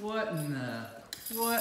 What in the, what,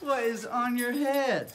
what is on your head?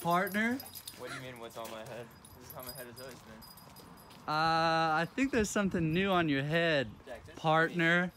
Partner? What do you mean what's on my head? This is how my head has always been. Uh, I think there's something new on your head. Jack, Partner.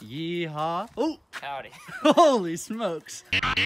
Yeehaw. Oh. Howdy. holy smokes.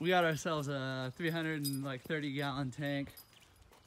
we got ourselves a 330 gallon tank.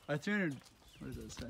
A 300, what does that say?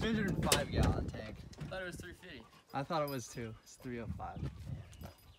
305 gallon tank. I thought it was 350. I thought it was two. It's 305.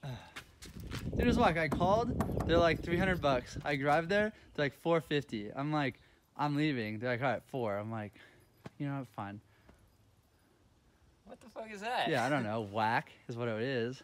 Dude, it was like I called. They're like 300 bucks. I drive there. They're like 450. I'm like, I'm leaving. They're like, all right, four. I'm like, you know, what, fine. What the fuck is that? Yeah, I don't know. Whack is what it is.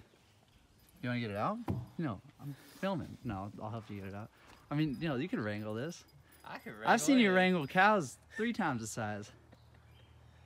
You want to get it out? No, I'm filming. No, I'll help you get it out. I mean, you know, you could wrangle this. I could I've seen you wrangle cows three times the size,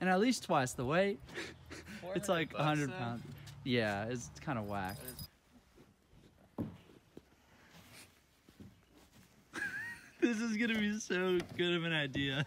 and at least twice the weight. It's like bucks, 100 though? pounds. Yeah, it's kind of whack. This is gonna be so good of an idea.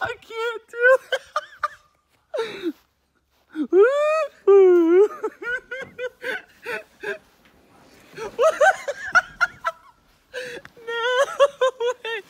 I can't do it. no way.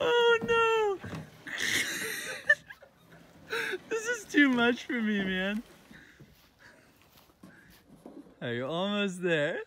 Oh no. This is too much for me, man. Are you almost there?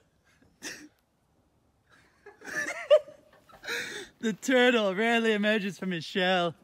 the turtle rarely emerges from his shell.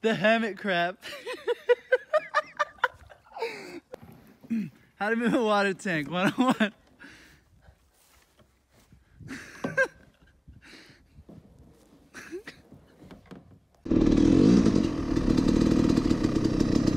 The hermit crab. How to move a water tank 101.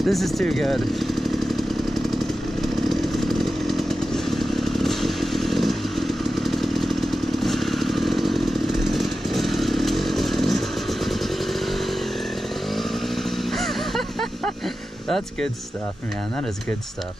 This is too good. That's good stuff, man. That is good stuff.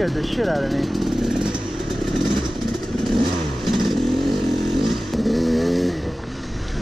Scared the shit out of me.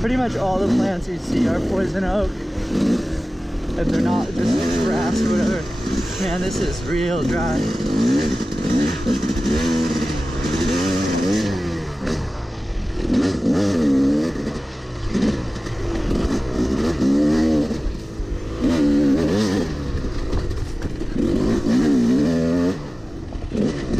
Pretty much all the plants you see are poison oak. If they're not just grass or whatever. Man, this is real dry.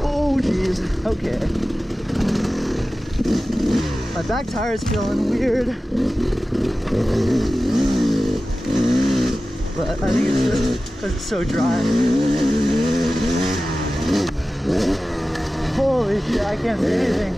Oh, jeez. Okay. My back tire is feeling weird. But I think it's just because it's so dry. Holy shit, I can't see anything.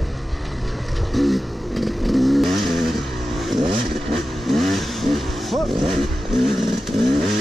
Whoa.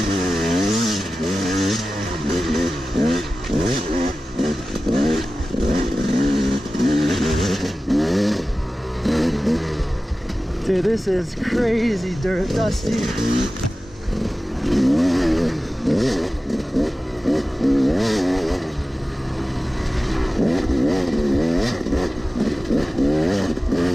Dude, this is crazy dirt dusty.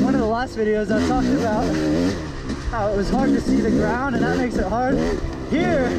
One of the last videos I talked about how it was hard to see the ground and that makes it hard. Here,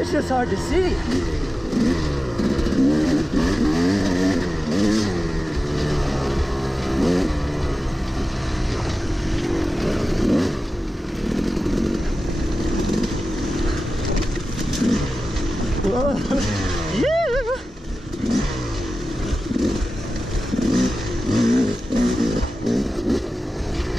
it's just hard to see.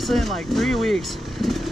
Seriously in like three weeks,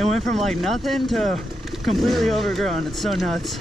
it went from like nothing to completely overgrown. It's so nuts.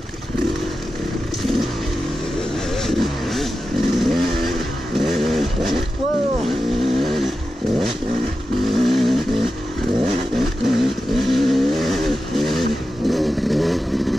Whoa!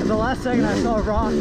At the last second, I saw a rock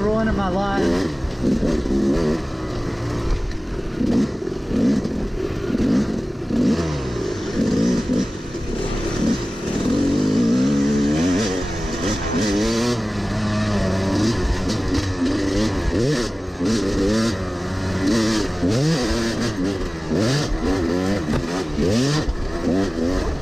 rolling in my line.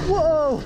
Whoa!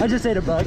I just ate a bug.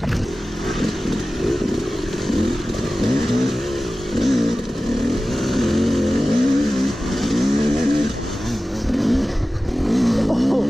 Oh.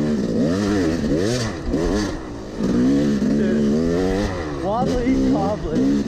Dude. Wobbly, wobbly.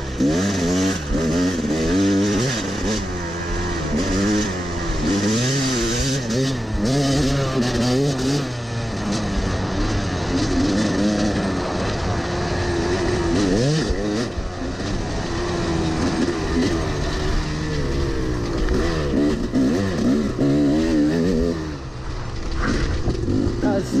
That's sick.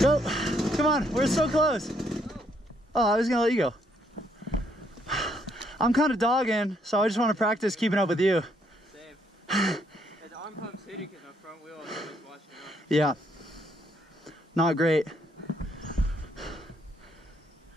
Go. Come on. We're so close. Oh, I was to let you go. I'm kind of dogging, so I just want to practice keeping up with you. Same. His arm pump's hitting because my front wheel is always washing out. Yeah. Not great.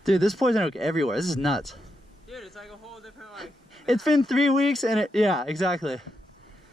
Dude, this poison oak everywhere. This is nuts. Dude, it's like a whole different like. It's been three weeks and it, yeah, exactly.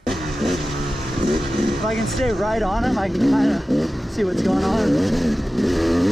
If I can stay right on him, I can kind of see what's going on.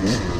Mm-hmm.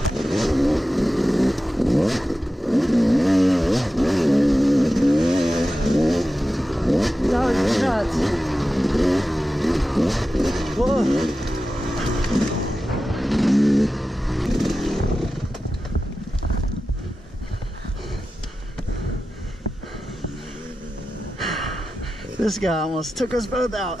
This guy almost took us both out.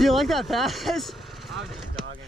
You like that pass? I'm just dogging.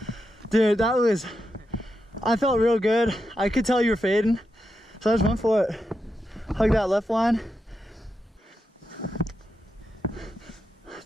Dude, that was. I felt real good. I could tell you were fading. So I just went for it. Hug that left line.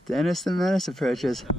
Dennis the Menace approaches.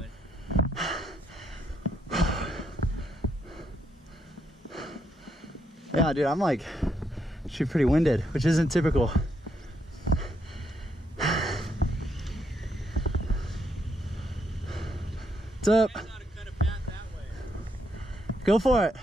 Yeah, dude, I'm like actually pretty winded, which isn't typical. What's up? Go for it.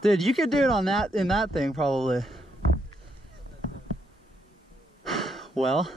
Dude, you could do it on that in that thing probably. Well,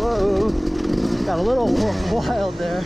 whoa, got a little wild there.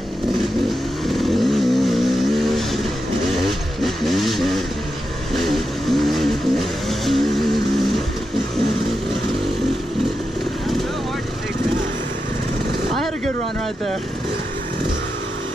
I had a good run right there.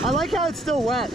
I like how it's still wet.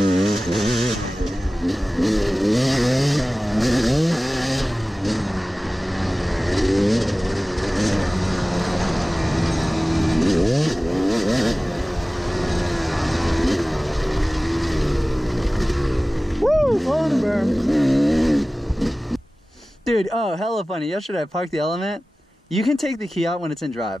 Dude, oh, hella funny. Yesterday I parked the element. You can take the key out when it's in drive.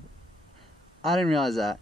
I didn't realize that.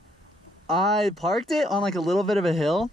I parked it on like a little bit of a hill.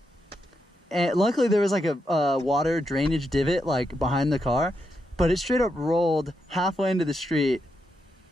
And luckily there was like a uh, water drainage divot like behind the car. But it straight up rolled halfway into the street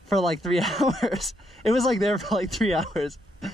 for like three hours. It was like there for like three hours.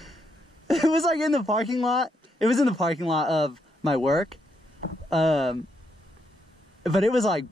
It was like in the parking lot. It was in the parking lot of my work. Um, but it was like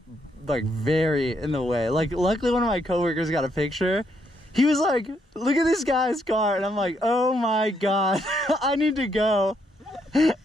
like very in the way. Like luckily one of my coworkers got a picture. He was like, "Look at this guy's car," and I'm like, "Oh my god, I need to go." it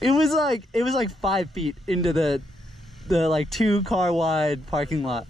was like it was like five feet into the the like two car wide parking lot.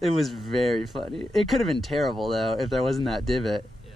It was very funny. It could have been terrible though if there wasn't that divot. Yeah.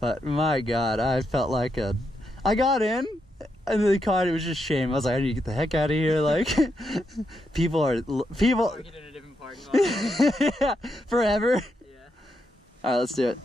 But my god, I felt like a. I got in, and the car. It It was just shame. I was like, I need to get the heck out of here. Like, people are people Park it in a different parking lot. yeah, forever. yeah. All right, let's do it.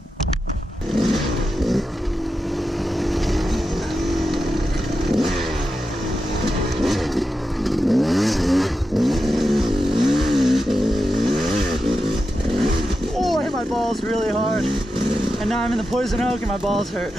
Oh, I hit my balls really hard. And now I'm in the poison oak and my balls hurt.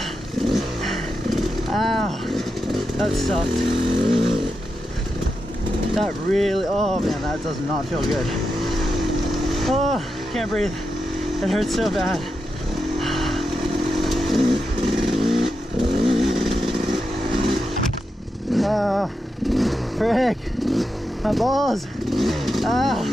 Ow. Ah. That sucked. That really, oh man, that does not feel good. Oh, can't breathe. It hurts so bad. Ah, frick. My balls. Ah.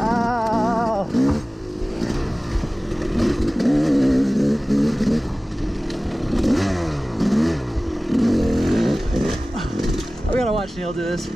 Ow. We watch Neil do this.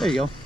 There you go.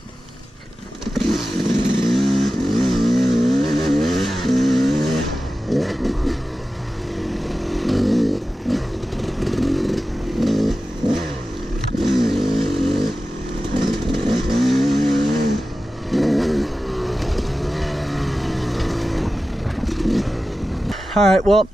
All right, well,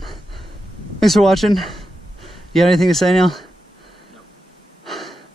thanks for watching. You got anything to say, Neil?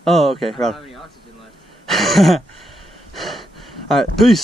Oh, okay, I don't right. have any oxygen left. All right, peace.